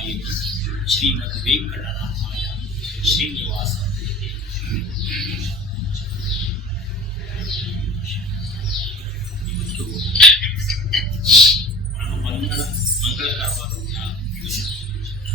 ಕಾಮಿತಾರ್ಥಪ್ರದಾಯ ಶ್ರೀಮದ್ ವೆಂಕಟರಾಮಾಯ ಶ್ರೀನಿವಾಸ ಇವತ್ತು ಮಂಗಳ ಮಂಗಳಕರವಾದಂತಹ ದಿವಸ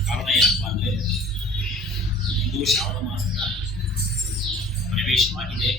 ಕಾರಣ ಏನಪ್ಪ ಅಂದರೆ ಇಂದು ಶ್ರಾವಣ ಮಾಸದ ಪ್ರವೇಶವಾಗಿದೆ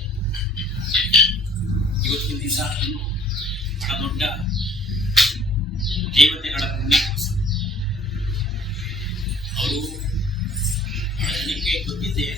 ಇವತ್ತಿನ ದಿವಸ ಇನ್ನು ಬಹಳ ದೊಡ್ಡ ದೇವತೆಗಳ ಪುಣ್ಯ ಅವರು ನಿಮಗೆ ಗೊತ್ತಿದ್ದೆ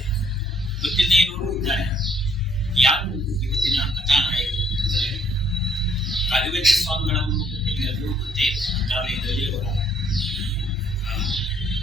ಇರೋರು ಇದ್ದಾರೆ. ಯಾರು ಇವತ್ತಿನ ಕಥಾನಾಯಕರು ರಾಘವೇಂದ್ರ ಸ್ವಾಮಿಗಳನ್ನು ಎಲ್ಲರಿಗೂ ಗೊತ್ತೇ. ಮಂತ್ರಾಲಯದಲ್ಲಿ ಅವರ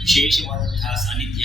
ವಿಶೇಷವಾದಂತಹ ಸಾನ್ನಿಧ್ಯ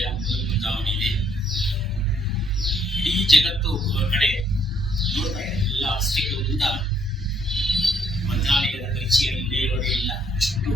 ಇದೆ. ಇಡೀ ಜಗತ್ತು ಅವರ ಕಡೆ ನೋಡ್ತಾ ಇದೆ. ಎಲ್ಲ ಅಸ್ತಿತ್ವದಿಂದ ಮಂತ್ರಾಲಯದ ಪರಿಚಯ ಇಲ್ಲೇ ಇರೋದೇ ಇಲ್ಲ. ಅಷ್ಟು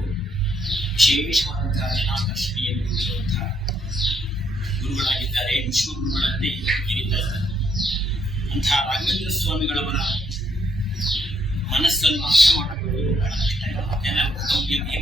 ವಿಶೇಷವಾದಂತಹ ಜನಾಕರ್ಷಣೆಯನ್ನು ಹೊಂದಿರುವಂತಹ ಗುರುಗಳಾಗಿದ್ದಾರೆ. ವಿಶ್ವ ಗುರುಗಳಂತೆ ಇರಿದ್ದಾರೆ ಅಂತಹ ರಾಘವೇಂದ್ರ ಸ್ವಾಮಿಗಳವರ ಮನಸ್ಸನ್ನು ಅರ್ಥ ಮಾಡಿಕೊಳ್ಳುವುದು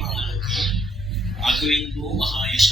ಬಹಳ ಕಷ್ಟ ರಾಘವೇಂದ್ರೋ ಮಹಾಯಶ.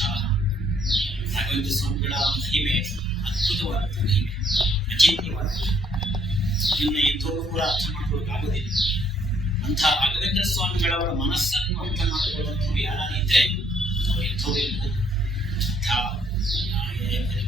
ರಾಘವೇಂದ್ರ ಸ್ವಾಮಿಗಳ ಮಹಿಮೆ ಅದ್ಭುತವಾದ ಮಹಿಮೆ ಅಚಿಂತ್ಯವಾದ ಇದನ್ನ ಎಂಥವರು ಕೂಡ ಅರ್ಥ ಮಾಡ್ಕೊಳ್ಳೋಕ್ಕಾಗೋದಿಲ್ಲ ಅಂಥ ರಾಘವೇಂದ್ರ ಸ್ವಾಮಿಗಳವರ ಮನಸ್ಸನ್ನು ಅರ್ಥ ಮಾಡಿಕೊಳ್ಳುವಂಥವ್ರು ಯಾರು ಅವರು ಎಂಥವ್ರು ಇರ್ಬೋದು. ಅಂಥ ಆ,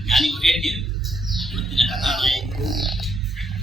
ಜ್ಞಾನಿ ವರೇಣ್ಯರು ಇವತ್ತಿನ ಕಥಾನಾಯಕರು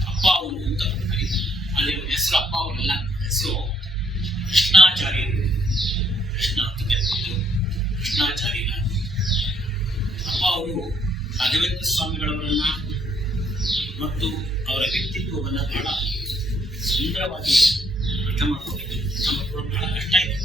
ಅಪ್ಪ ಅವರು ಅಂತ ಕರೀತಾರೆ. ಅಲ್ಲಿ ಹೆಸರು ಅಪ್ಪ ಅವರಲ್ಲ. ಹೆಸರು ಕೃಷ್ಣಾಚಾರ್ಯರು. ಕೃಷ್ಣ ಅಂತ ಕರೀತಿದ್ರು ಕೃಷ್ಣಾಚಾರ್ಯರ. ಅಪ್ಪ ಅವರು ರಾಘವೇಂದ್ರ ಸ್ವಾಮಿಗಳವರನ್ನ ಮತ್ತು ಅವರ ವ್ಯಕ್ತಿತ್ವವನ್ನು ಬಹಳ ಸುಂದರವಾಗಿ ಮಾಡ್ಕೊಂಡಿದ್ವಿ ನಮ್ಮ ಬಹಳ ಕಷ್ಟ ಇದೆ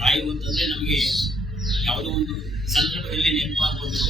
ರಾಯರು ಅಂತಂದ್ರೆ ನಮಗೆ ಯಾವುದೋ ಒಂದು ಸಂದರ್ಭದಲ್ಲಿ ನೆನಪಾಗುವುದು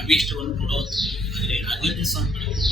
ಅಭೀಷ್ಟವನ್ನು ಕೊಡೋದು ಅಂದರೆ ರಾಘವೇಂದ್ರ ಸ್ವಾಮಿಗಳವರು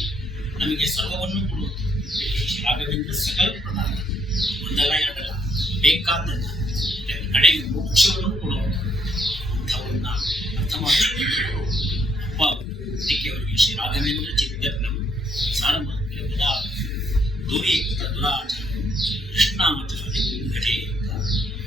ನಮಗೆ ಸರ್ವವನ್ನು ಕೊಡುವುದು. ರಾಘವೇಂದ್ರ ಸಕಲ ಪ್ರಧಾನ ಒಂದಲ್ಲ, ಎರಡಲ್ಲ ಬೇಕಾದ್ದಲ್ಲ ಕಡೆಗೆ ಮೋಕ್ಷವನ್ನು ಕೊಡುವುದು. ಅಂಥವನ್ನ ಅರ್ಥ ಮಾಡಿಕೊಂಡು ಅಪ್ಪ, ಅದಕ್ಕೆ ಅವರಿಗೆ ಶ್ರೀ ರಾಘವೇಂದ್ರ ಚಿತ್ತಜ್ಞಂ ಸಾರ ದುರಿ ದುರಾಚಾರ.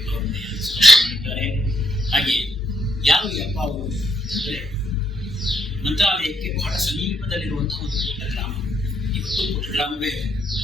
ಅವರನ್ನ ಸ್ತೋತ್ರ ಮಾಡಿದ್ದಾರೆ ಹಾಗೆ ಯಾರು ಯಪ್ಪ ಅವರು ಅಂತಂದ್ರೆ ಮಂತ್ರಾಲಯಕ್ಕೆ ಬಹಳ ಸಮೀಪದಲ್ಲಿರುವಂತಹ ಒಂದು ಪುಟ್ಟ ಗ್ರಾಮ. ಇವತ್ತು ಪುಟ್ಟ ಗ್ರಾಮವೇ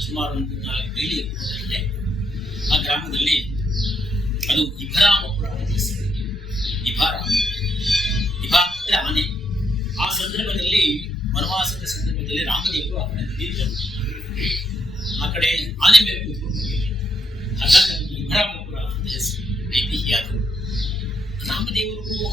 ಸುಮಾರು ಒಂದು ನಾಲ್ಕು ಮೈಲಿ ಇದೆ ಆ ಗ್ರಾಮದಲ್ಲಿ ಅದು ಇಭರಾಮಪುರ ಅಂತ ಇಭಾರಾಮ ಇಭಾ ಅಂದರೆ ಆನೆ. ಆ ಸಂದರ್ಭದಲ್ಲಿ, ವನವಾಸದ ಸಂದರ್ಭದಲ್ಲಿ ರಾಮದೇವರು ಆ ಕಡೆ ಆ ಕಡೆ ಆನೆ ಮೇಲೆ ಕೂತ್ಕೊಂಡು ಅದಕ್ಕೆ ಇಭರಾಮಪುರ ಅಂತ ಹೆಸರು ಐತಿಹ್ಯ ಅದು ರಾಮದೇವರಿಗೂ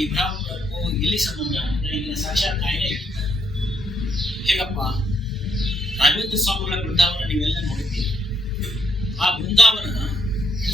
ಇಬ್ರಾಹಿಮಕ್ಕೂ ಎಲ್ಲಿ ಸಂಬಂಧ ಅಂದ್ರೆ ಇಲ್ಲಿನ ಸಾಕ್ಷಾತ್ ತಾಯಿನೇ ಹೇಗಪ್ಪ ರಾಘವೇಂದ್ರ ಸ್ವಾಮಿಗಳ ಬೃಂದಾವನ ನೀವೆಲ್ಲ ನೋಡಿದ್ದೀರಿ ಆ ಬೃಂದಾವನ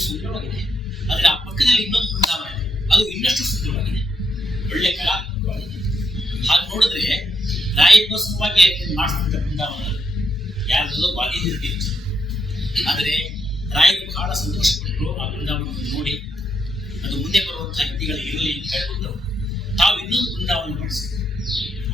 ಸುಂದರವಾಗಿದೆ ಆದರೆ ಆ ಪಕ್ಕದಲ್ಲಿ ಇನ್ನೊಂದು ಬೃಂದಾವನ ಇದೆ ಅದು ಇನ್ನಷ್ಟು ಸುಂದರವಾಗಿದೆ ಒಳ್ಳೆ ಕಲಾತ್ಮಕವಾಗಿದೆ ಹಾಗೆ ನೋಡಿದ್ರೆ ರಾಯಕೋಸ್ಕರವಾಗಿ ಮಾಡಿಸ್ತಿದ್ದ ಬೃಂದಾವನ ಯಾರ್ದೋ ವಾದಿದಿರ್ತಿತ್ತು ಆದರೆ ರಾಯರು ಬಹಳ ಸಂತೋಷಪಟ್ಟರು ಆ ಬೃಂದಾವನವನ್ನು ನೋಡಿ ಅದು ಮುಂದೆ ಬರುವಂತಹ ವ್ಯಕ್ತಿಗಳು ಇರಲಿ ಅಂತ ಹೇಳ್ಬಿಟ್ಟು ತಾವು ಇನ್ನೊಂದು ಬೃಂದಾವನ ಮಾಡಿಸಿದ್ರು.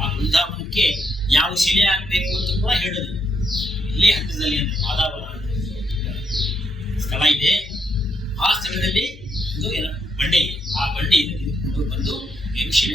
ಆ ಬೃಂದಾವನಕ್ಕೆ ಯಾವ ಶಿಲೆ ಹಾಕಬೇಕು ಅಂತ ಕೂಡ ಹೇಳಿದ್ರು ಇಲ್ಲೇ. ಹತ್ತಿರದಲ್ಲಿ ಅಂತ ವಾತಾವರಣ ಸ್ಥಳ ಇದೆ. ಆ ಸ್ಥಳದಲ್ಲಿ ಒಂದು ಬಂಡೆ ಇದೆ. ಆ ಬಂಡೆಯಿಂದ ತೆಗೆದುಕೊಂಡು ಬಂದು ಏನು ಶಿಲೆ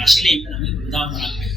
ಆ ಶಿಲೆಯಿಂದ ನಮಗೆ ಬೃಂದಾವನ ಆಗಬೇಕು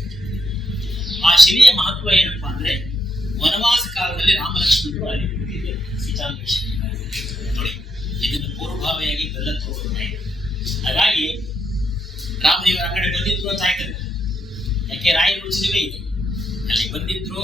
ಆ ಶಿಲೆಯ ಮಹತ್ವ ಏನಪ್ಪಾ ಅಂದ್ರೆ ವನವಾಸ ಕಾಲದಲ್ಲಿ ರಾಮಲಕ್ಷ್ಮಣರು ಅಲ್ಲಿ ಸೀತಾನ್ವೇಷಣೆ ನೋಡಿ ಇದನ್ನು ಪೂರ್ವಭಾವಿಯಾಗಿ ಬೆಲ್ಲ ಹೋಗ್ತಾ ಹಾಗಾಗಿ ರಾಮದೇವರ ಆ ಕಡೆ ಬಂದಿದ್ರು ಅಂತ ಆಯ್ತದೆ ಯಾಕೆ ರಾಯರ ಇದೆ? ಅಲ್ಲಿ ಬಂದಿದ್ರು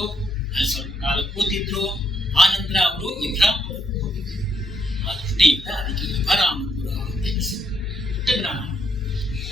ಅಲ್ಲಿ ಸ್ವಲ್ಪ ಕಾಲ ಕೂತಿದ್ರು ಆ ನಂತರ ಅವರು ಹೋಗಿದ್ರು. ಆ ದೃಷ್ಟಿಯಿಂದ ಅದಕ್ಕೆ ಪುಟ್ಟ ಗ್ರಾಮ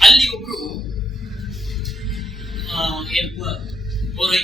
ಅಲ್ಲಿ ಒಬ್ರು ಆ,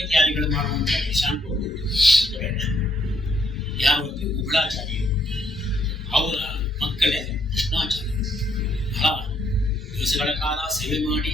ಕ್ಯಾಲಿಗಳು ಮಾಡುವಂಥ ಮಾಡುವಂತ ಯಾವತ್ತು ಯಾರು ಅಂದ್ರೆ ಉಗುಳಾಚಾರ್ಯರು ಅವರ ಮಕ್ಕಳೇ ಕೃಷ್ಣಾಚಾರ್ಯರು ಬಹಳ ದಿವಸಗಳ ಕಾಲ ಸೇವೆ ಮಾಡಿ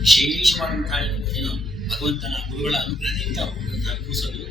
ವಿಶೇಷವಾದಂತಹ ಏನು ಭಗವಂತನ ಗುರುಗಳ ಅನುಗ್ರಹದಿಂದ ಹೋಗುವಂತಹ ಕೂಸಲು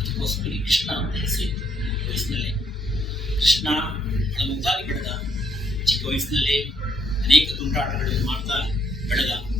ಅದಕ್ಕೋಸ್ಕರ ಕೃಷ್ಣ ಅಂತ ಹೆಸರಿತ್ತು. ವಯಸ್ಸಿನಲ್ಲೇ. ಕೃಷ್ಣ ಬಹಳ ಮುದ್ದಾಗಿ ಬೆಳೆದ, ಚಿಕ್ಕ ವಯಸ್ಸಿನಲ್ಲೇ ಅನೇಕ ತುಂಟಾಟಗಳನ್ನು ಮಾಡ್ತಾ ಬೆಳೆದ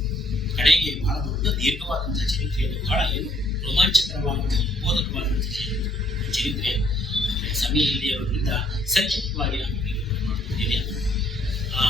ಕಡೆಗೆ ಬಹಳ ದೊಡ್ಡ ದೀರ್ಘವಾದಂತಹ ಚರಿತ್ರೆಯನ್ನು ಬಹಳ ಏನು ರೋಮಾಂಚಕರವಾದಂತಹ ಬೋಧಕವಾದಂತಹ ಚರಿತ್ರೆ. ಸಮಯ ಇಲ್ಲಿಯವರಿಂದ ಸಂಕ್ಷಿಪ್ತವಾಗಿ ನಾನು ಆ,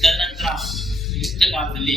ತದನಂತರ ಯುಕ್ತ ಕಾಲದಲ್ಲಿ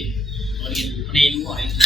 ಅವರಿಗೆ ಉಪನಯನವೂ ಆಯಿತು.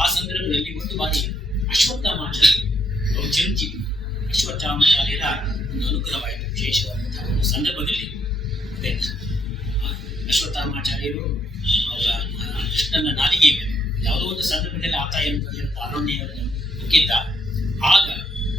ಆ ಸಂದರ್ಭದಲ್ಲಿ ಒಂದು ಬಾರಿ ಅಶ್ವತ್ಥಾಮಾಚಾರ್ಯ ಅವರು ಚಿರಂಜೀವಿ ಅಶ್ವತ್ಥಾಮಾಚಾರ್ಯರ ಒಂದು ಅನುಗ್ರಹವಾಯಿತು ವಿಶೇಷವಾದಂತಹ ಒಂದು ಸಂದರ್ಭದಲ್ಲಿ. ಅದೇ ಅಶ್ವತ್ಥಾಮಾಚಾರ್ಯರು ಅವರ ಕೃಷ್ಣನ ನಾಲಿಗೆ ಯಾವುದೋ ಒಂದು ಸಂದರ್ಭದಲ್ಲಿ ಆತ ಏನು ಅರಣ್ಯವನ್ನು ಆಗ ಆಗ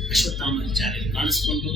ಅಶ್ವತ್ಥಾಮಾಚಾರ್ಯರು ಕಾಣಿಸಿಕೊಂಡು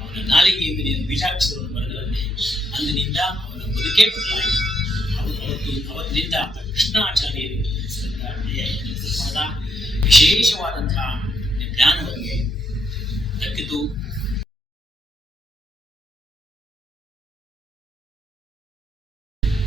ಅವನ ನಾಲಿಗೆ ಮೇಲೆ ಬೀಜಾಕ್ಷರವನ್ನು ಬರೆದಂತೆ ಅಂದಿನಿಂದ ಅವನ ಬದುಕೇ ಬದಲಾಯಿತು ಅವತ್ತು ಅವತ್ತು ಅವತ್ತಿನಿಂದ ಕೃಷ್ಣಾಚಾರ್ಯರು ವಿಶೇಷವಾದಂತಹ ಜ್ಞಾನವನ್ನು ದಕ್ಕಿತು.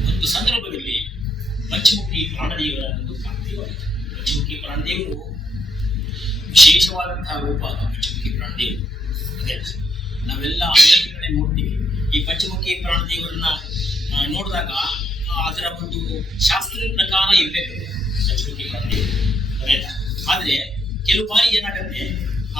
ಒಂದು ಸಂದರ್ಭದಲ್ಲಿ ಪಂಚಮುಖಿ ಪ್ರಾಣದೇವರ ಒಂದು ಪ್ರಾಪ್ತಿವಾಯಿತು ಪಂಚಮುಖಿ ಪ್ರಾಣದೇವರು ವಿಶೇಷವಾದಂತಹ ರೂಪ ಪಂಚಮುಖಿ ಪ್ರಾಣದೇವರು. ಅದೇ ನಾವೆಲ್ಲ ಅನೇಕ ಕಡೆ ನೋಡ್ತೀವಿ. ಈ ಪಂಚಮುಖಿ ಪ್ರಾಣದೇವರನ್ನ ನೋಡಿದಾಗ ಅದರ ಒಂದು ಶಾಸ್ತ್ರದ ಪ್ರಕಾರ ಇರಬೇಕು ಪಂಚಮುಖಿ ಪ್ರಾಣದೇವರು. ಅದೇ ಆದರೆ ಕೆಲವು ಬಾರಿ ಏನಾಗುತ್ತೆ,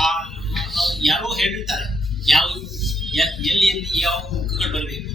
ಆ ಯಾರೋ ಹೇಳಿರ್ತಾರೆ, ಯಾವ, ಎಲ್ಲಿ ಎಲ್ಲಿ, ಯಾವ ಮುಖಗಳು ಬರಬೇಕು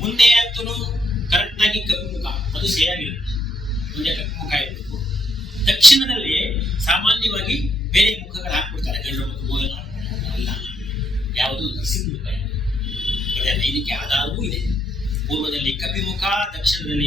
ಮುಂದೆ ಅಂತೂ ಕರೆಕ್ಟಾಗಿ ಕಪ್ಪು ಮುಖ, ಅದು ಸರಿಯಾಗಿರುತ್ತೆ ಮುಂದೆ ಕಪ್ಪು ಮುಖ ಇರಬೇಕು. ದಕ್ಷಿಣದಲ್ಲಿ ಸಾಮಾನ್ಯವಾಗಿ ಬೇರೆ ಮುಖಗಳು ಹಾಕ್ಬಿಡ್ತಾರೆ, ಗಂಡು ಮುಖ ಗೋಯಲ್ ಅಲ್ಲ ಯಾವುದು ನರಸಿಂಹ ಮುಖ ಇದೆ ಇದಕ್ಕೆ ಆಧಾರವೂ ಇದೆ. ಪೂರ್ವದಲ್ಲಿ ಕಪಿಮುಖ ದಕ್ಷಿಣದಲ್ಲಿ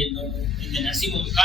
ಇದೆ ನರಸಿಂಹ ಮುಖ,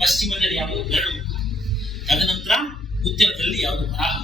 ಪಶ್ಚಿಮದಲ್ಲಿ ಯಾವುದು ಗರುಡ ಮುಖ. ತದನಂತರ ಉತ್ತರದಲ್ಲಿ ಯಾವುದು ವರಾಹ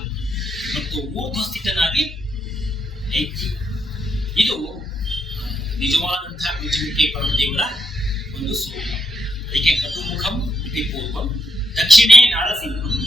ಮತ್ತು ಊರ್ಧ್ವಸ್ಥಿತನಾಗಿ ಐತಿ ಇದು ನಿಜವಾದಂತಹ ಪಂಚಮುಖಿ ಪರಮದೇವರ ಒಂದು ಸ್ವರೂಪ ಅದಕ್ಕೆ ಕಟುಮುಖಂ ಅಪಿ ಪೂರ್ವಂ. ದಕ್ಷಿಣೆ ನಾರಸಿಂಹಂ.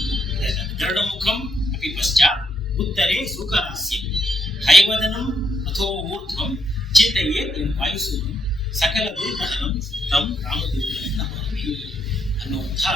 ಮುಖಂ ಅಪಿ ಪಶ್ಚಾತ್ ಉತ್ತರೇ ಸುಖರಾಸ್ಯಂ ಹೈವದನಂ ಅಥೋ ಊರ್ಧ್ವಂ. ಚಿಂತೆಯೇ ವಾಯುಸೂರಂ ಸಕಲ ದುರ್ಗಹನಂ ತಂ ರಾಮದೂತಂ ನಮಾಮಿ. ಅನ್ನುವಂಥ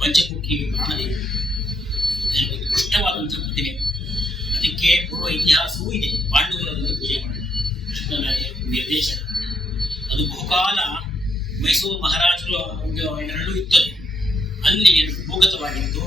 ಪಂಚಮುಖಿ ಮಹಾದೇವರು ಉತ್ಕೃಷ್ಟವಾದಂಥ ಪ್ರತಿಮೆ. ಅದಕ್ಕೆ ಪೂರ್ವ ಇತಿಹಾಸವೂ ಇದೆ. ಪಾಂಡವರನ್ನು ಪೂಜೆ ಮಾಡಿದ್ರು ಕೃಷ್ಣನ ನಿರ್ದೇಶನ. ಅದು ಬಹುಕಾಲ ಮೈಸೂರು ಮಹಾರಾಜರು ಎರಡು ಇತ್ತದು ಅಲ್ಲಿ ಭೂಗತವಾಗಿತ್ತು,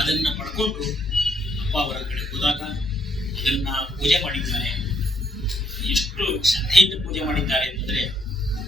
ಅದನ್ನ ಪಡ್ಕೊಂಡು ಅಪ್ಪ ಅವರ ಕಡೆ ಹೋದಾಗ ಅದನ್ನ ಪೂಜೆ ಮಾಡಿದ್ದಾರೆ. ಎಷ್ಟು ಶ್ರದ್ಧೆಯಿಂದ ಪೂಜೆ ಮಾಡಿದ್ದಾರೆ ಅಂತಂದ್ರೆ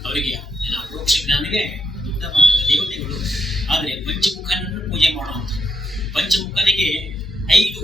ಅವರಿಗೆ ಅಪರೋಕ್ಷ ಜ್ಞಾನಿಗೆ ದೊಡ್ಡ ಮಟ್ಟದ ದೇವತೆಗಳು. ಆದರೆ ಪಂಚಮುಖನನ್ನು ಪೂಜೆ ಮಾಡುವಂಥದ್ದು. ಪಂಚಮುಖನಿಗೆ ಐದು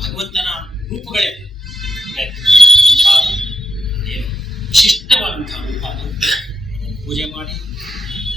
ಭಗವಂತನ ರೂಪಗಳೇ. ವಿಶಿಷ್ಟವಾದಂತಹ ರೂಪ ಪೂಜೆ ಮಾಡಿ,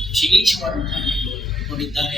ವಿಶೇಷವಾದಂತಹ ಕೊಟ್ಟಿದ್ದಾರೆ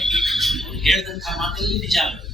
ಅವರು ಹೇಳಿದಂತಹ ಮಾತಲ್ಲಿ ನಿಜ ಆಗುತ್ತೆ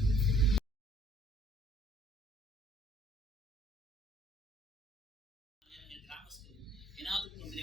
ಗ್ರಾಮಸ್ಥರು ಏನಾದರೂ ತೊಂದರೆ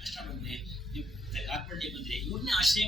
ಕಷ್ಟ ಆಶ್ರಯ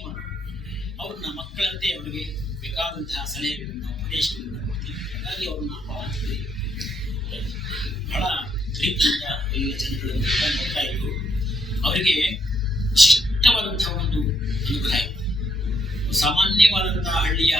ಅವ್ರನ್ನ ಮಕ್ಕಳಂತೆ ಅವರಿಗೆ ಬೇಕಾದಂತಹ ಸಲಹೆಗಳನ್ನ, ಉಪದೇಶಗಳನ್ನ ಕೊಡ್ತೀವಿ. ಹಾಗಾಗಿ ಅವ್ರನ್ನ. ಬಹಳ ಪ್ರೀತಿಯಿಂದ ಎಲ್ಲ ಜನಗಳನ್ನು ನೋಡ್ತಾ ಇದ್ರು. ಅವರಿಗೆ ವಿಶಿಷ್ಟವಾದಂತಹ ಒಂದು ಅನುಗ್ರಹ ಇತ್ತು ಸಾಮಾನ್ಯವಾದಂತಹ ಹಳ್ಳಿಯ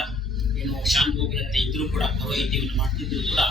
ಏನು ಶಾಂತೋಗ್ರತೆ ಇದ್ದರೂ ಕೂಡ, ಪೌರೋಹಿತ್ಯವನ್ನು ಮಾಡ್ತಿದ್ರು ಕೂಡ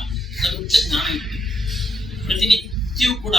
ಸರ್ವೋಚ್ಚ ಜ್ಞಾನ ಇತ್ತು. ಪ್ರತಿನಿತ್ಯವೂ ಕೂಡ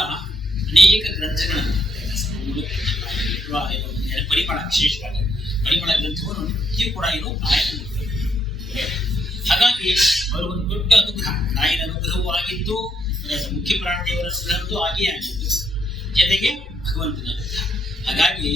ಅನೇಕ ಗ್ರಂಥಗಳನ್ನು ಪರಿಮಳ ವಿಶೇಷವಾಗಿ ಪರಿಮಳ ಗ್ರಂಥವನ್ನು ನಿತ್ಯ ಕೂಡ ಏನು ಆಯ್ಕೆ ಹಾಗಾಗಿ ಅವರು ಒಂದು ದೊಡ್ಡ ಅನುಗ್ರಹ ರಾಯನ ಅನುಗ್ರಹವೂ ಆಗಿತ್ತು ಮುಖ್ಯ ಪ್ರಾಣ ದೇವರ ಅನುಗ್ರಹದ್ದು ಆಗಿಯೇ ಆಗಿತ್ತು. ಜೊತೆಗೆ ಭಗವಂತನ ಹಾಗಾಗಿ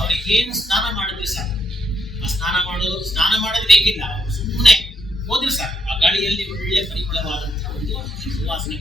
ಅವ್ರಿಗೆ ಏನು ಸ್ನಾನ ಮಾಡಿದ್ರೆ ಸಾಕು. ಆ ಸ್ನಾನ ಮಾಡೋದು ಸ್ನಾನ ಮಾಡೋದು ಬೇಕಿಲ್ಲ ಅವರು ಸುಮ್ಮನೆ ಹೋದ್ರೆ ಸಾಕು. ಆ ಗಾಳಿಯಲ್ಲಿ ಒಳ್ಳೆ ಪರಿಮಳವಾದಂತಹ ಒಂದು ಸುವಾಸನೆ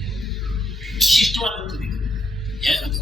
ವಿಶಿಷ್ಟವಾದಂಥದ್ದು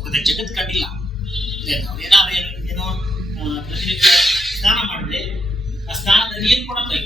ಮತ್ತೆ ಜಗತ್ ಕಂಡಿಲ್ಲ. ಏನಾದ್ರು ಏನೋ ಪ್ರತಿನಿತ್ಯ ಸ್ನಾನ ಮಾಡಿದ್ರೆ ಆ ಸ್ನಾನದ ನೀರು ಕೂಡ ಕೈ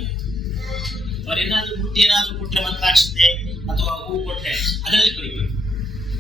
ಅವ್ರೇನಾದ್ರೂ ಮುಟ್ಟಿ ಏನಾದ್ರೂ ಕೊಟ್ಟರೆ ಮಂತ್ರಾಕ್ಷತೆ ಅಥವಾ ಹೂ ಕೊಟ್ಟರೆ ಅದರಲ್ಲಿ ಕರಿಬೇಕು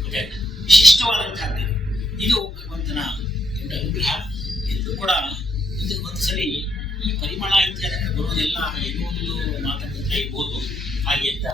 ಮತ್ತೆ ವಿಶಿಷ್ಟವಾದಂತಹದ್ದು ಇದು ಭಗವಂತನ ದೊಡ್ಡ ಅನುಗ್ರಹ. ಎಂದು ಕೂಡ ಇದು ಒಂದು ಸರಿ ಈ ಪರಿಮಳ ಇತ್ಯಾದಿ ಬರೋದೆಲ್ಲ ಏನೋ ಒಂದು ಇರ್ಬೋದು. ಹಾಗೆ ಅಂತ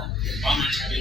ವಾಮಾಚಾರ್ಯ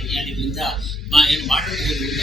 ಮಾ- ಏನು ಮಾಡಬಹುದು ಅಂತ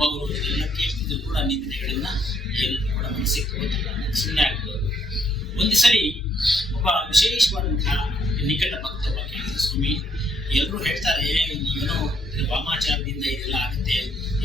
ಅವರು ಎಲ್ಲ ಕೇಳ್ತಿದ್ರು ಕೂಡ ನಿಂದನೆಗಳನ್ನ ಏನು ಕೂಡ ಮನಸ್ಸಿಗೆ ತಗೋತಿಲ್ಲ. ಸುಮ್ಮನೆ ಆಗ್ಬೋದು. ಒಂದು ಸರಿ ಒಬ್ಬ ವಿಶೇಷವಾದಂತಹ ನಿಕಟ ಭಕ್ತ ಸ್ವಾಮಿ ಎಲ್ಲರೂ ಹೇಳ್ತಾರೆ ಏನೋ ವಾಮಾಚಾರದಿಂದ ಇದೆಲ್ಲ ಆಗುತ್ತೆ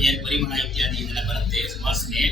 ಏನ್ ಪರಿಮಳ ಇತ್ಯಾದಿ ಇದೆಲ್ಲ ಬರುತ್ತೆ, ಸುವಾಸನೆ.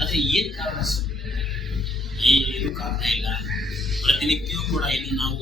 ಆದ್ರೆ ಏನ್ ಕಾರಣ ಏನು ಕಾರಣ ಇಲ್ಲ. ಪ್ರತಿನಿತ್ಯವೂ ಕೂಡ ಇನ್ನು ನಾವು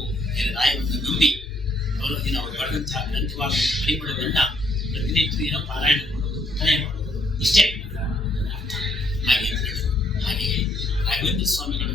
ರಾಯವನ್ನು ನಂಬಿ ಅವರು ದಿನ ಬರೆದಂತಹ ಗ್ರಂಥವಾದ ಪರಿಮಳವನ್ನ ಪ್ರತಿನಿತ್ಯ ಏನೋ ಪಾರಾಯಣ ಮಾಡೋದು ಪಠನೆ ಮಾಡೋದು, ಇಷ್ಟೇ. ಅರ್ಥ ಹಾಗೆ ಹಾಗೆ ರಾಘವೇಂದ್ರ ಸ್ವಾಮಿಗಳ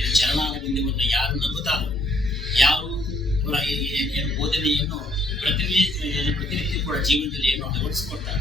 ಏನು ಚರಣಾರವಿಂದವನ್ನು ಯಾರು ನಂಬುತ್ತಾರೋ? ಯಾರು ಈ- ಏನು ಬೋಧನೆಯನ್ನು ಪ್ರತಿನಿಧಿ ಪ್ರತಿನಿತ್ಯ ಕೂಡ ಜೀವನದಲ್ಲಿ ಏನು ಅಳವಡಿಸಿಕೊಡ್ತಾರೆ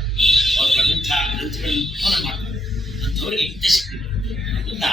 ಅವ್ರು ಗ್ರಂಥ ಗ್ರಂಥಗಳನ್ನು ಪಠನ ಮಾಡ್ತಾರೆ. ಅಂಥವರಿಗೆ ಹಿತಶಕ್ತಿ ಬರುತ್ತೆ. ಅನ್ನೋದನ್ನ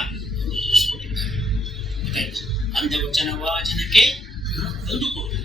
ಅವರು ವಚನ ವಾಚನಕ್ಕೆ ತಂದು ಕೊಟ್ಟು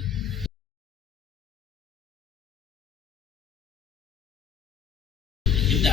ಇದರಿಂದ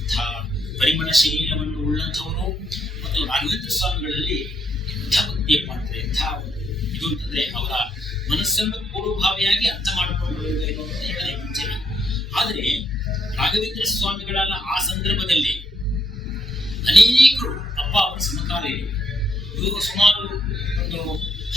ಇಂಥ ಪರಿಮಳ ಶರೀರವನ್ನು ಉಳ್ಳಂಥವರು ಮತ್ತು ರಾಘವೇಂದ್ರ ಸ್ವಾಮಿಗಳಲ್ಲಿ ಎಂಥ ಭಕ್ತಿಯಪ್ಪ ಪಾತ್ರ ಎಂಥ ಇದು ಅಂತಂದ್ರೆ ಅವರ ಮನಸ್ಸನ್ನು ಪೂರ್ವಭಾವಿಯಾಗಿ ಅರ್ಥ ಮಾಡಿಕೊಂಡು ಅಂತ ಆದರೆ ರಾಘವೇಂದ್ರ ಸ್ವಾಮಿಗಳಾದ ಆ ಸಂದರ್ಭದಲ್ಲಿ ಅನೇಕರು ಅಪ್ಪ ಅವರ ಸಮಕಾಲ ಇವರು ಸುಮಾರು ಒಂದು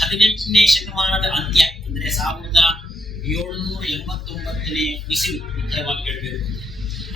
ಹದಿನೆಂಟನೇ ಶತಮಾನದ ಅಂತ್ಯ, ಅಂದ್ರೆ ಸಾವಿರದ ಏಳುನೂರ ಎಂಬತ್ತೊಂಬತ್ತನೇ ಬಿಸಿಲು ನಿಖರವಾಗಿ ಹೇಳಬೇಕು.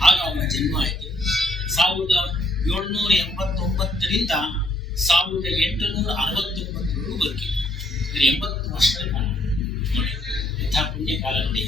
ಆಗ ಅವರ ಜನ್ಮ ಆಯಿತು. ಸಾವಿರದ ಏಳ್ನೂರ ಎಂಬತ್ತೊಂಬತ್ತರಿಂದ ಸಾವಿರದ ಎಂಟುನೂರ ಅರವತ್ತೊಂಬತ್ತರವರೆಗೂ ಬದುಕಿದ್ರು. ಎಂಬತ್ತು ವರ್ಷಗಳ ಕಾಲ. ಎಂಥ ಪುಣ್ಯ ನೋಡಿ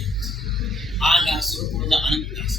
ಆಗ ಸುರಪುರದ ಅನಂತದಾಸ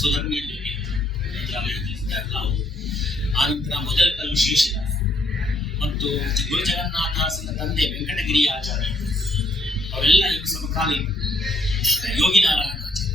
ಸುಧರ್ಮಿಯಲ್ಲಿ ಆನಂತರ ಮೊದಲ ಕಲ್ಲು ಶೇಷದಾಸ ಮತ್ತು ಗುರು ಜಗನ್ನಾಥಾಸನ ತಂದೆ ವೆಂಕಟಗಿರಿ ಆಚಾರ್ಯ. ಅವರೆಲ್ಲ ಈಗ ಸಮಕಾಲೀನ. ಯೋಗಿನಾರಾಯಣ ಆಚಾರ್ಯ.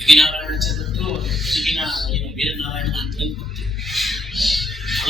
ಯೋಗಿನಾರಾಯಣ ನಾರಾಯಣಾಚಾರ್ಯದ್ದು ವೀರನಾರಾಯಣ ಏನು ವೀರನಾರಾಯಣ ಅಂತ ಗೊತ್ತು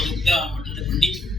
ದೊಡ್ಡ ಮಟ್ಟದ ಪಂಡಿತರು?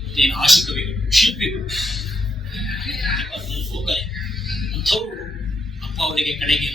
ಮತ್ತೇನು ಆಶುಕವಿಗಳು, ಶಿಲ್ಪಿಗಳು. ಅಂಥವ್ರು ಅಪ್ಪ ಅವರಿಗೆ ಕಡೆಗೆ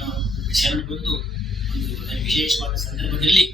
ಶರಣ ಬಂದು ಒಂದು ವಿಶೇಷವಾದ ಸಂದರ್ಭದಲ್ಲಿ?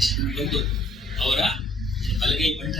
ಶರಣ ಬಂದು ಅವರ ಬಲಗೈ ಬಂಟ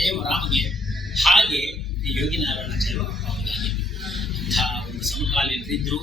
ಏವ ರಾಮಗೆ ಹಾಗೆ ಯೋಗಿ ನಾರಾಯಣಾಚಾರ್ಯ ಅಪ್ಪ ಅವರಾಗಿ ಅಂಥ ಒಂದು ಸಮಕಾಲೀನರಿದ್ದರು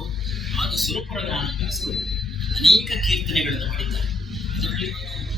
ಆಗ ಸುರಪುರ ಆನಂದಾಸರು ಅನೇಕ ಕೀರ್ತನೆಗಳನ್ನು ಮಾಡಿದ್ದಾರೆ ಅದರಲ್ಲಿ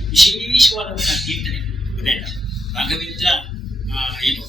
ವಿಶೇಷವಾದಂತಹ ಕೀರ್ತನೆ? ರಾಘವೇಂದ್ರ ಏನು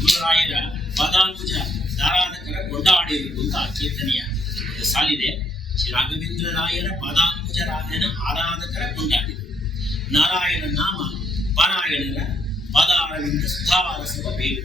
ಗುರುರಾಯರ ಪದಾಂಕುಜ ಧಾರಾಧಕರ ಕೊಂಡಾಡಿರುವುದು ಅಂತ ಕೀರ್ತನೆಯ ಸಾಲಿದೆ. ಶ್ರೀ ರಾಘವೇಂದ್ರ ರಾಯರ ರಾಯನ ಆರಾಧಕರ ಕೊಂಡಾಡಿದರು ನಾರಾಯಣ ನಾಮ ಪಾರಾಯಣರ ಪದಾರವಿಂದ ಸುಧಾರಸವ ಬೇರು.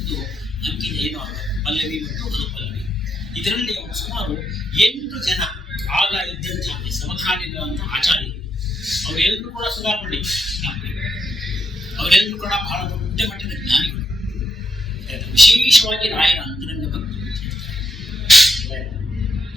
ಬೇಕು ಅಂಕಿನ ಏನು ಪಲ್ಲವಿ ಮತ್ತು ಅನುಪಲ್ಲವಿ. ಇದರಲ್ಲಿ ಅವರು ಸುಮಾರು ಎಂಟು ಜನ ಆಗ ಇದ್ದಂತಹ ಸಮಕಾಲೀನರಂತ ಆಚಾರ್ಯರು. ಅವರೆಲ್ಲರೂ ಕೂಡ ಸುಧಾರಣೆ ಪಂಡಿತರು ಅವರೆಲ್ಲರೂ ಕೂಡ ಬಹಳ ದೊಡ್ಡ ಮಟ್ಟದ ಜ್ಞಾನಿಗಳು? ವಿಶೇಷವಾಗಿ ರಾಯರ ಅಂತರಂಗ ಹೇಳ್ತಾರೆ.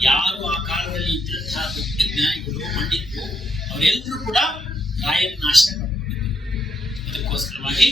ಯಾರು ಆ ಕಾಲದಲ್ಲಿ ಇದ್ದಂತಹ ದೊಡ್ಡ ಜ್ಞಾನಿಗಳು, ಪಂಡಿತರು ಅವರೆಲ್ಲರೂ ಕೂಡ ರಾಯರ ನಾಶ ಅದಕ್ಕೋಸ್ಕರವಾಗಿ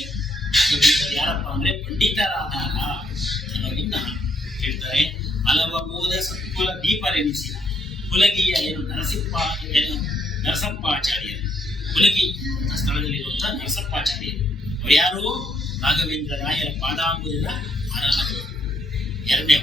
ಯಾರಪ್ಪ ಅಂದ್ರೆ ಪಂಡಿತರಾದಾಗ ಅನ್ನೋದನ್ನ ಹೇಳ್ತಾರೆ ಹಲವ ಬೋಧ ಸತ್ಕುಲ ದೀಪರೆನಿಸಿದ ಹುಲಗಿಯ ಏನು ನರಸಿಂಪ ಏನು ನರಸಪ್ಪಾಚಾರ್ಯರು ಹುಲಗಿ ಆ ಸ್ಥಳದಲ್ಲಿರುವಂತಹ ನರಸಪ್ಪಾಚಾರ್ಯ ಅವರು ಯಾರು? ರಾಘವೇಂದ್ರ ರಾಯರ ಪಾದಾಂಬುದಿನ ಆರಾಧನೆ ಎರಡನೇ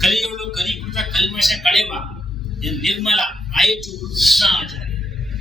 ಕಲಿಯೋಳು ಕಲಿಕೃತ ಕಲ್ಮಶ ಕಳೆವ ನಿರ್ಮಲ ರಾಯಚೂರು ಕೃಷ್ಣಾಚಾರ್ಯ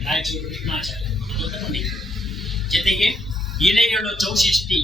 ರಾಯಚೂರು ಕೃಷ್ಣಾಚಾರ್ಯ ದೊಡ್ಡ ಪಂಡಿತರು ಜೊತೆಗೆ ಎಲೆಗಳು ಚೌಷಷ್ಟಿ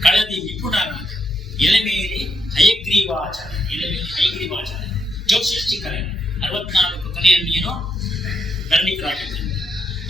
ಕಳದಿ ನಿಪುಣರಾಜ ಎಲೆಮೇರಿ ಹಯಗ್ರೀವಾಚಾರ್ಯ ಎಲೆಮೇಲಿ ಹಯಗ್ರೀವಾಚಾರ್ಯ ಚೌಷಷ್ಟಿ ಕಲೆ. ಅರವತ್ನಾಲ್ಕು ಕಲೆಯನ್ನು ಏನೋ ಖಂಡಿತರಾಗಿದ್ದಾರೆ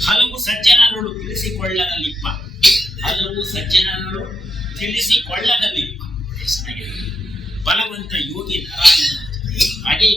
ಹಲವು ಸಜ್ಜನರು ತಿಳಿಸಿಕೊಳ್ಳದಲ್ಲಿಪ್ಪ. ಹಲವು ಸಜ್ಜನರು ತಿಳಿಸಿಕೊಳ್ಳದಲ್ಲಿಪ್ಪ. ಬಲವಂತ ಯೋಗಿ ನಾರಾಯಣ ಹಾಗೆ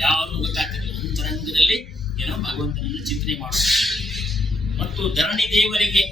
ಯಾರು ಗೊತ್ತಾಗ್ತದೆ, ಅಂತರಂಗದಲ್ಲಿ ಏನೋ ಭಗವಂತನನ್ನು ಚಿಂತನೆ ಮಾಡುವುದು ಮತ್ತು ಧರಣಿ ದೇವರಿಗೆ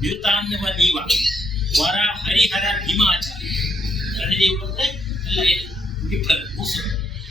ನಿರುತಾನ್ಯವ ನೀವ ವರ ಹರಿಹರ ಭೀಮಾಚಾರ್ಯ ಧರಣಿ ದೇವರು ಅಂದ್ರೆ ಎಲ್ಲ ವಿಪ್ರರು ಕೂಸರು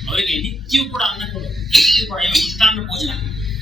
ಅವರಿಗೆ ನಿತ್ಯವೂ ಕೂಡ ಅನ್ನ ಕೊಡೋದು ನಿತ್ಯವೂ ಕೂಡ ಏನು? ಭೋಜನ.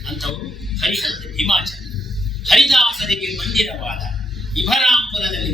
ಅಂತವರು ಹರಿಹರದ ಹಿಮಾಚಲ. ಹರಿದಾಸರಿಗೆ ಮಂದಿರವಾದ ಇಭರಾಂಪುರದಲ್ಲಿ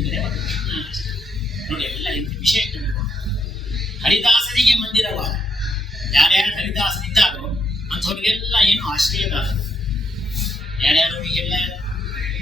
ನೋಡಿ, ಎಲ್ಲ ಇಂಥ ವಿಶೇಷ ಹರಿದಾಸರಿಗೆ ಮಂದಿರವಾದ ಯಾರ್ಯಾರು ಹರಿದಾಸರಿದ್ದಾರೋ ಅಂಥವ್ರಿಗೆಲ್ಲ ಏನು ಆಶ್ರಯದಾಸರು ಯಾರ್ಯಾರು ಈಗೆಲ್ಲ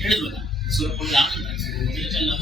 ಹೇಳಿದ್ವಲ್ಲ ಸುರಪುರ ರಾಮದಾಸರು ಮೊದಲನೆಲ್ಲ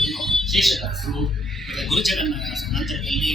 ಶೇಷದಾಸರು ಮತ್ತೆ ಗುರುಜಗನ್ನಾಥದಾಸರು ನಂತರದಲ್ಲಿ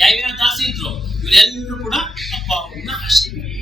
ಯಾವ್ಯಾವ ದಾಸ ಇದ್ರು, ಇವರೆಲ್ಲರೂ ಕೂಡ ಅಪ್ಪ ಅವರನ್ನ ಆಶ್ರಯ.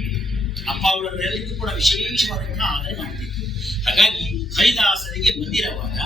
ಅಪ್ಪ ಅವರೆಲ್ಲರಿಗೂ ಕೂಡ ವಿಶೇಷವಾದಂತಹ ಆದರ ಮಾಡ್ತಿದ್ರು. ಹಾಗಾಗಿ ಹರಿದಾಸರಿಗೆ ಬಂದಿರುವಾಗ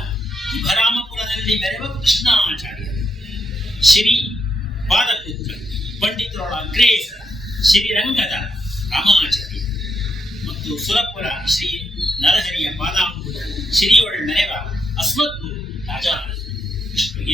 ಭರಾಮಪುರದಲ್ಲಿ ಮೆರವ ಕೃಷ್ಣಾಚಾರ್ಯ ಶ್ರೀ ಪಾದಪುತ್ರ ಪಂಡಿತರೊಳ ಅಗ್ರೇಸರ ಶ್ರೀರಂಗದ ರಾಮಾಚಾರ್ಯ ಮತ್ತು ಸುರಪುರ ಶ್ರೀ ನರಹರಿಯ ಪಾದಾಂಬುದ ಶ್ರೀಯೊಳ ಮೆರವ ಅಸ್ಮದ್ಗುರು ರಾಜ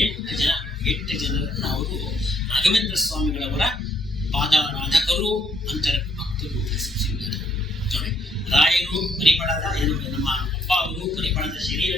ಎಂಟು ಜನ, ಎಂಟು ಜನರನ್ನು ಅವರು ರಾಘವೇಂದ್ರ ಸ್ವಾಮಿಗಳವರ ಪಾದಾರಾಧಕರು ಅಂತರ ರಾಯರು ಪರಿಮಳದ ನಮ್ಮ ಅಪ್ಪ ಅವರು ಪರಿಮಳದ ಶರೀರ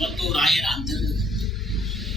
ಮತ್ತು ರಾಯರ ಅಂತರ್ಗತ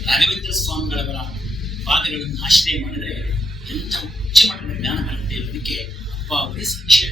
ರಾಘವೇಂದ್ರ ಸ್ವಾಮಿಗಳವರ ಪಾದಗಳನ್ನು ಆಶ್ರಯ ಮಾಡಿದರೆ ಎಂಥ ಉಚ್ಚ ಮಟ್ಟದ ಜ್ಞಾನ ಬರುತ್ತೆ ಅನ್ನೋದಕ್ಕೆ ಅಪ್ಪ ಅವರೇ ಸಾಕ್ಷಿ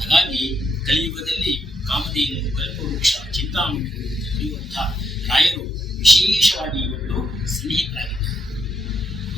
ಹಾಗಾಗಿ ಕಲಿಯುಗದಲ್ಲಿ ಕಾಮಧೇನು ಕಲ್ಪವೃಕ್ಷ ಚಿಂತಾಮಣಿ ಕಲಿಯುವಂತಹ ರಾಯರು ವಿಶೇಷವಾಗಿ ಇವತ್ತು ಸ್ನೇಹಿತರಾಗಿದ್ದಾರೆ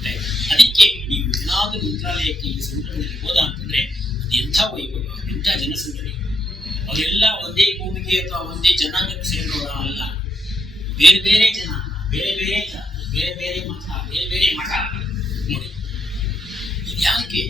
ಮತ್ತೆ ಅದಕ್ಕೆ ನೀವು ಏನಾದರೂ ಮಂತ್ರಾಲಯಕ್ಕೆ ಈ ಸಂದರ್ಭದಲ್ಲಿ ಹೋದ ಅಂತಂದ್ರೆ ಅದು ಎಂಥ ವೈಭವ? ಎಂಥ ಜನಸಂದಣಿ? ಅವರೆಲ್ಲ ಒಂದೇ ಭೂಮಿಗೆ ಅಥವಾ ಒಂದೇ ಜನಾಂಗಕ್ಕೆ ಸೇರಿದವರ ಅಲ್ಲ? ಬೇರೆ ಬೇರೆ ಜನ, ಬೇರೆ ಬೇರೆ ಬೇರೆ ಬೇರೆ ಮತ, ಬೇರೆ ಬೇರೆ ಮಠ. ನೋಡಿ, ಇದು ಯಾಕೆ?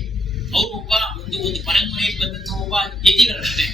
ಒಬ್ಬ ಒಂದು ಒಂದು ಪರಂಪರೆಯಲ್ಲಿ ಬಂದಂತಹ ಒಬ್ಬ ಯತಿಗಳಷ್ಟೇ.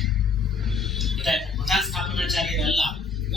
ಮಠ ಸ್ಥಾಪನಾಚಾರ್ಯರಲ್ಲ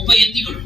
ಒಬ್ಬ ಯತಿಗಳು.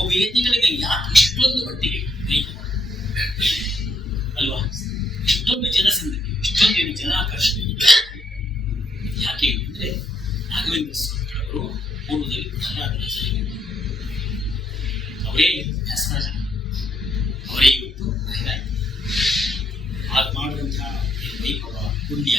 ಒಬ್ಬ ಯತಿಗಳಿಗೆ ಯಾಕೆ ಇಷ್ಟೊಂದು ಮಟ್ಟಿಗೆ? ಅಲ್ವಾ? ಇಷ್ಟೊಂದು ಜನಸಂದಣಿ ಇಷ್ಟೊಂದು ಜನ ಆಕರ್ಷಣೆ ಯಾಕೆ ಅಂದ್ರೆ ರಾಘವೇಂದ್ರ ಸ್ವಾಮಿಗಳವರು ಪೂರ್ವದಲ್ಲಿ ಪ್ರಹ್ಲಾದನ ಅವರೇ ವ್ಯಾಸರಾಜ. ಅವರೇ ಇವತ್ತು ಆಗ ಮಾಡಿದಂತಹ ವೈಭವ, ಪುಣ್ಯ,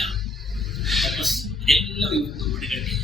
ತಪಸ್ಸು, ಅದೆಲ್ಲವೂ ಇವತ್ತು ಮಡಿಗಟ್ಟೆ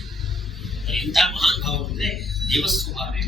ಅದು ಎಂಥ ಮಹಾನ್ ಭಾವ ಅಂದ್ರೆ ದೇವಸ್ವಭಾವೇ.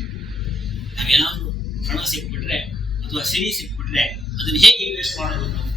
ನಾವೇನಾದ್ರೂ ಹಣ ಸಿಕ್ಬಿಟ್ರೆ ಅಥವಾ ಸಿರಿ ಸಿಕ್ಬಿಟ್ರೆ ಅದನ್ನ ಹೇಗೆ ಇನ್ವೆಸ್ಟ್ ಮಾಡೋದು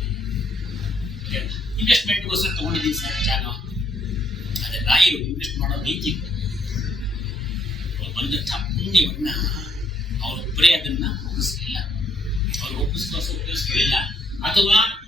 ಇನ್ವೆಸ್ಟ್ಮೆಂಟ್ಗೋಸ್ಕರ ತಗೊಂಡಿದ್ದೀನಿ ಸರ್, ಜಾಗ. ಅದೇ ರಾಯರು ಇನ್ವೆಸ್ಟ್ ಮಾಡೋ ರೀತಿ. ಬಂದಂಥ ಪುಣ್ಯವನ್ನು ಪುಣ್ಯವನ್ನ ಅವರೊಬ್ಬರೇ ಅದನ್ನ ಒಪ್ಪಿಸಲಿಲ್ಲ. ಅವ್ರು ಒಪ್ಪಿಸ್ಕೋಸ ಒಪ್ಪಿಸ್ಕೊಳ್ಳಿಲ್ಲ. ಅಥವಾ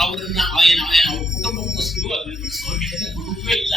ಅವರನ್ನ ಆಯನ ಆಯನ, ಅವ್ರ ಕುಟುಂಬಕ್ಕೋಸ್ಕರ ಅದನ್ನ ಬೆಳೆಸೋರಿಗೆ ಕುಟುಂಬವೇ ಇಲ್ಲ.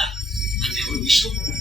ಅಂದ್ರೆ ಅವರು ವಿಶ್ವ ಕುಟುಂಬ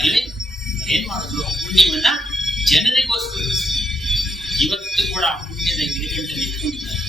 ಅಲ್ಲೇ ಏನ್ ಮಾಡಿದ್ರು? ಆ ಪುಣ್ಯವನ್ನ ಜನರಿಗೋಸ್ಕರ. ಇವತ್ತು ಕೂಡ ಪುಣ್ಯದ ಗಿಡಗಂಟಲ್ಲಿ ಇಟ್ಕೊಂಡಿದ್ದಾರೆ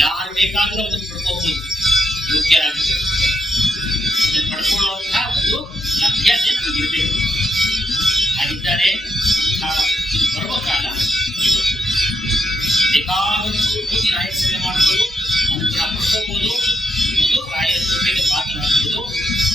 ಯಾರು ಬೇಕಾದರೂ ಅದನ್ನು ಪಡ್ಕೋಬಹುದು ಯೋಗ್ಯರಾಗಿರ್ಬೇಕು. ಅದನ್ನು ಪಡ್ಕೊಳ್ಳುವಂತಹ ಒಂದು ಲಭ್ಯತೆ ನಮಗಿರಬೇಕು ಹಾಗಿದ್ದಾರೆ ಬರುವ ಕಾಲ ಬೇಕಾದಷ್ಟು ಹೋಗಿ ರಾಯರ ಸೇವೆ ಮಾಡ್ಬೋದು ಅನುಗ್ರಹ ಪಡ್ಕೋಬಹುದು ಮತ್ತು ರಾಯರ ಕೃಪೆಗೆ ಪಾತ್ರರಾಗಬಹುದು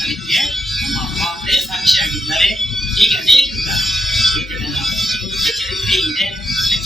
ಅದಕ್ಕೆ ನಮ್ಮ ಅಪ್ಪ ಅವರೇ ಸಾಕ್ಷಿಯಾಗಿದ್ದಾರೆ. ಈಗ ಅನೇಕ ಚರಿತ್ರೆ ಇದೆ.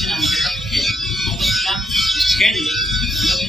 ನಾನು ಹೇಳೋದಕ್ಕೆ ಹೋಗೋದಿಲ್ಲ ಹೇಳಿ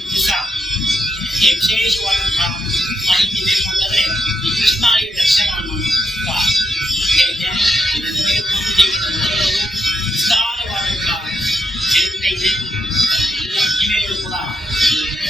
ದಿವಸ ವಿಶೇಷವಾದಂತಹ ಮಾಹಿತಿ ಬೇಕು ಅಂತಂದ್ರೆ ಈ ಕೃಷ್ಣಾಯ ದರ್ಶನವನ್ನು ಇದನ್ನು ತೆಗೆದುಕೊಂಡು ನೀವು ಓದಬಹುದು ವಿಸ್ತಾರವಾದಂತಹ ಚರಿತ್ರೆ ಇದೆ ಎಲ್ಲ ಮಹಿಮೆಗಳು ಕೂಡ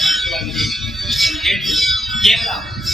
ಅರ್ಥವಾಗಿದೆ ಇಷ್ಟನ್ನು ಹೇಳಿ ಕೇವಲ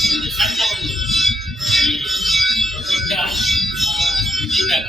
ಒಂದು ಸಣ್ಣ ಒಂದು ದೊಡ್ಡ ಇದ್ದಾಗ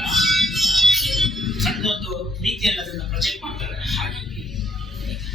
ರೀತಿಯಲ್ಲಿ ಅದನ್ನು ಪ್ರೊಜೆಕ್ಟ್ ಮಾಡ್ತಾರೆ. ಹಾಗೆ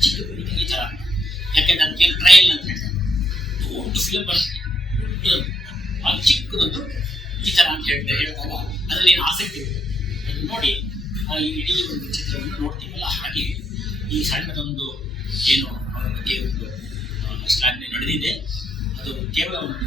ಚಿಕ್ಕ ಈ ಥರ ಯಾಕೆಂದ್ರೆ ಅದಕ್ಕೆ ಟ್ರಯಲ್ ಅಂತ ಹೇಳ್ತಾರೆ. ದೊಡ್ಡ ಫಿಲಮ್ ಬರ್ತದೆ ಅದು ಚಿಕ್ಕದೊಂದು ಈ ಥರ ಅಂತ ಹೇಳ್ತಾರೆ ಹೇಳಿದಾಗ ಅದರಲ್ಲಿ ಏನು ಆಸಕ್ತಿ ಇರುತ್ತೆ ಅದನ್ನು ನೋಡಿ ಈ ಇಡೀ ಒಂದು ಚಿತ್ರವನ್ನು ನೋಡ್ತೀವಲ್ಲ ಹಾಗೆ, ಈ ಸಣ್ಣದೊಂದು ಏನು ಅವರ ಬಗ್ಗೆ ಒಂದು ಶ್ಲಾಘನೆ ನಡೆದಿದೆ. ಅದು ಕೇವಲ ಒಂದು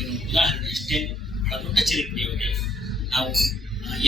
ಏನು ಉದಾಹರಣೆ ಅಷ್ಟೇ. ಬಹಳ ದೊಡ್ಡ ಚರಿತ್ರೆಯಾಗಿದೆ ನಾವು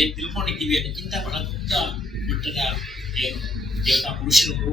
ಏನು ತಿಳ್ಕೊಂಡಿದ್ದೀವಿ ಅದಕ್ಕಿಂತ ಬಹಳ ದೊಡ್ಡ ಮಟ್ಟದ ದೇವತಾ ಪುರುಷರವರು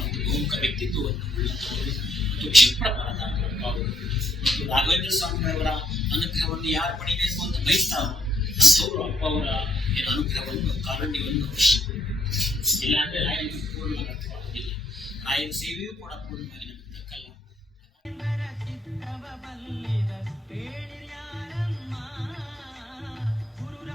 ಮತ್ತು ಬಹುಮುಖ ವ್ಯಕ್ತಿತ್ವವನ್ನು ಉಳ್ಳಂತವರು ಮತ್ತು ಕ್ಷಿಪ್ರ ಪರದಾರಪ್ಪ ಅವರು ಮತ್ತು ರಾಘವೇಂದ್ರ ಸ್ವಾಮಿಗಳವರ ಅನುಗ್ರಹವನ್ನು ಯಾರು ಪಡಿಬೇಕು ಅಂತ ಬಯಸ್ತಾರೋ ಅಂಥವರು ಅಪ್ಪ ಅವರ ಏನು ಅನುಗ್ರಹವನ್ನು, ಕಾರುಣ್ಯವನ್ನು ಇಲ್ಲಾಂದ್ರೆ ರಾಯನ ಪೂರ್ಣ ಅರ್ಥವಾಗುವುದಿಲ್ಲ ರಾಯನ ಸೇವೆಯೂ ಕೂಡ ಪೂರ್ಣವಾಗಿ ನಮಗೆ ದಕ್ಕಲ್ಲ.